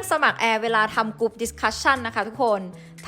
งสมัครแอร์เวลาทำกลุ่มดิสคัชชันนะคะทุกคน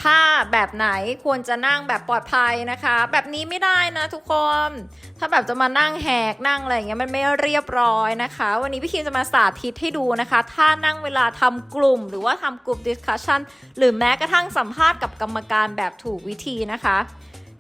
ถ้าแบบไหนควรจะนั่งแบบปลอดภัยนะคะ แบบนี้ไม่ได้นะทุกคน ถ้าแบบจะมานั่งแหกนั่งอะไรอย่างเงี้ยมันไม่เรียบร้อยนะคะ วันนี้พี่คิมจะมาสาธิตให้ดูนะคะ ถ้านั่งเวลาทำกลุ่ม หรือว่าทำกลุ่มดิสคัชชันหรือแม้กระทั่งสัมภาษณ์กับกรรมการแบบถูกวิธีนะคะ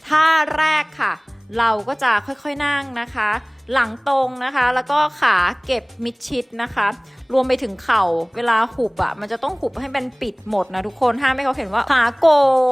ท่าแรกค่ะ เราก็จะค่อยๆนั่งนะคะ หลังตรงนะคะ แล้วก็ขาเก็บมิดชิดนะคะ รวมไปถึงเข่าเวลาหุบอะ่ะ มันจะต้องหุบให้เป็นปิดหมดนะทุกคนห้ามให้เขาเห็นว่าขาโก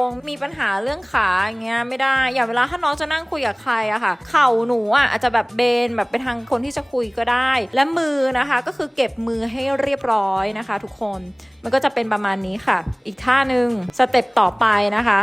งมีปัญหาเรื่องขาอย่างเงี้ยไม่ได้อย่างเวลาถ้าน้องจะนั่งคุยกับใครอะค่ะ เข่าหนูอะอาจจะแบบเบนแบบไปทางคนที่จะคุยก็ได้ และมือนะคะก็คือเก็บมือให้เรียบร้อยนะคะ ทุกคนมันก็จะเป็นประมาณนี้ค่ะ อีกท่าหนึ่งสเต็ปต่อไปนะคะ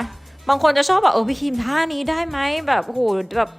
บางคนจะชอบแบบเออพี่คิมท่านี้ได้ไหมแบบโหแบบ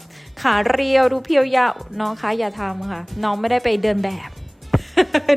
ขาเรียวดูเพียวยาวน้องคะอย่าทำค่ะ น้องไม่ได้ไปเดินแบบ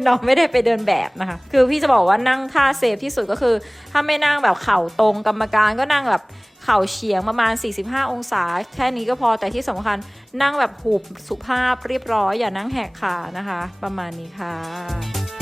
น้องไม่ได้ไปเดินแบบนะคะ คือพี่จะบอกว่านั่งท่าเซฟที่สุดก็คือ ถ้าไม่นั่งแบบเข่าตรงกรรมการก็นั่งแบบเข่าเฉียงประมาณ 45 องศา แค่นี้ก็พอแต่ที่สำคัญนั่งแบบหุบสุภาพเรียบร้อยอย่านั่งแหกขานะคะ ประมาณนี้ค่ะ